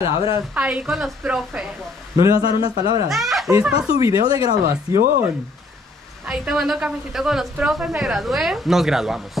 palabras. Ahí con los profes. ¿No le vas a dar unas palabras? Es para su video de graduación. Ahí tomando cafecito con los profes, me gradué. Nos graduamos.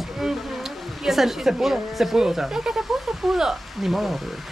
Y Se, pudo, se pudo, o sea. Es que se pudo, se pudo. Ni modo.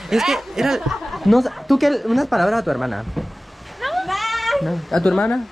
Es que era. No, tú qué, unas palabras a tu hermana. No. ¿A tu hermana?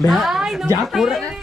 Vea, Ay, no ya me ocurre.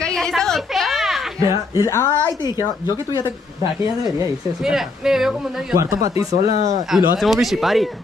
Vea, el- ay, te dijeron. Yo que tú ya te. Vea que ya debería irse. de su Mira, casa. me veo como una idiota. Cuarto para ti sola. Y luego hacemos bichipari.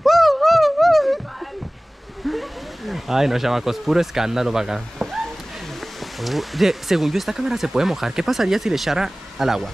Ay, no, chamacos, puro escándalo para acá. Uh, de- según yo, esta cámara se puede mojar. ¿Qué pasaría si le echara al agua?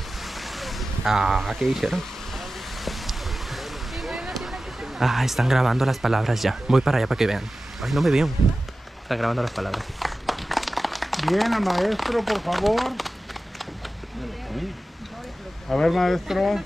Ah, ¿qué dijeron? Ah, están grabando las palabras ya. Voy para allá para que vean. Ay, no me veo. Están grabando las palabras. Bien, maestro, por favor. A ver, maestro.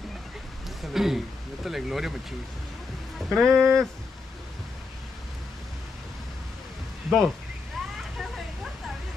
Métele gloria, machín. Tres. Dos.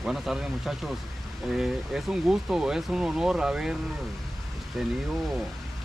Buenas tardes muchachos. Eh, es un gusto, es un honor haber tenido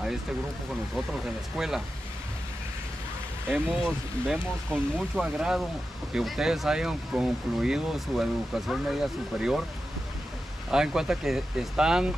a este grupo con nosotros en la escuela. Hemos, vemos con mucho agrado que ustedes hayan concluido su educación media superior. Hagan cuenta que están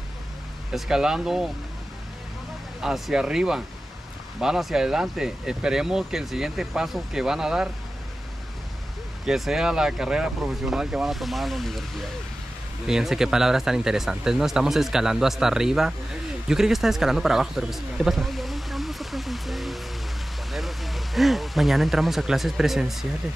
escalando hacia arriba, van hacia adelante. Esperemos que el siguiente paso que van a dar que sea la carrera profesional que van a tomar en la universidad. Fíjense qué palabras tan interesantes, ¿no? Estamos escalando hasta arriba. Yo creí que estaba escalando para abajo, pero pues, ¿qué pasa? Mañana entramos a clases presenciales.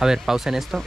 A ver, pausen esto.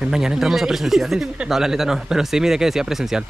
Eh, Mañana entramos a presenciales. No, la neta no, pero sí, mire que decía presencial.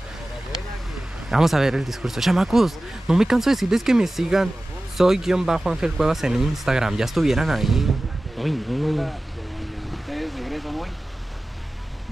Vamos a ver el discurso. Chamacos, no me canso de decirles que me sigan. Soy guion bajo Ángel Cuevas en Instagram. Ya estuvieran ahí. Uy, uy. Ustedes regresan hoy,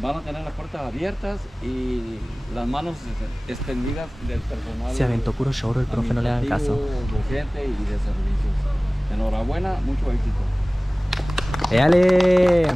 van a tener las puertas abiertas y las manos extendidas del personal. Se aventó puro show, el profe no le hagan caso. administrativo, Docente y de servicios. Enhorabuena, mucho éxito. ¡Éale!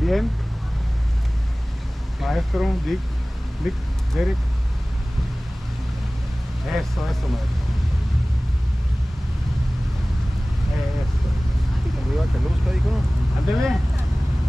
Bien. Maestro, Dick, Dick, Derek. Eso, eso, maestro.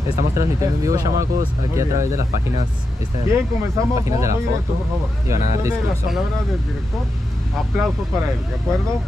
Estamos transmitiendo en vivo, chamacos, aquí a través de las páginas. Este, Bien, comenzamos. Páginas de la Muy directo, foto. por favor. Y van a dar de las palabras del director, aplausos para él, ¿de acuerdo?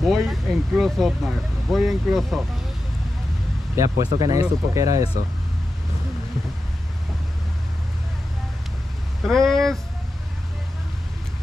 Voy en close-up, maestro. Voy en close-up. Te apuesto que nadie Close supo up. que era eso. Tres,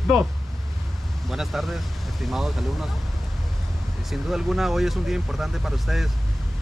dos. Buenas tardes, estimados alumnos. Eh, Sin duda alguna, hoy es un día importante para ustedes.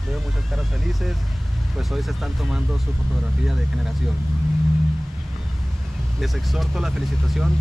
Veo muchas caras felices, pues hoy se están tomando su fotografía de generación. Les exhorto la felicitación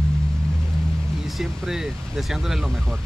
y siempre deseándoles lo mejor.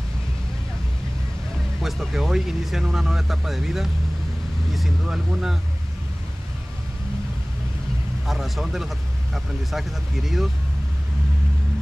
Puesto que hoy inician una nueva etapa de vida y sin duda alguna, a razón de los aprendizajes adquiridos,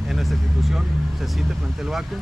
en nuestra institución, CECITE Plantel Vacu,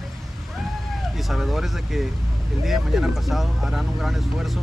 y sabedores de que el día de mañana pasado harán un gran esfuerzo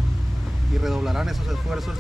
y redoblarán esos esfuerzos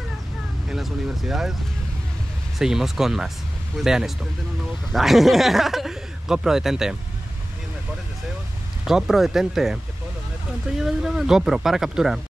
en las universidades. Seguimos con más. Pues Vean esto. GoPro, detente. Mis mejores deseos GoPro, detente. ¿Cuánto llevas grabando? GoPro, para captura.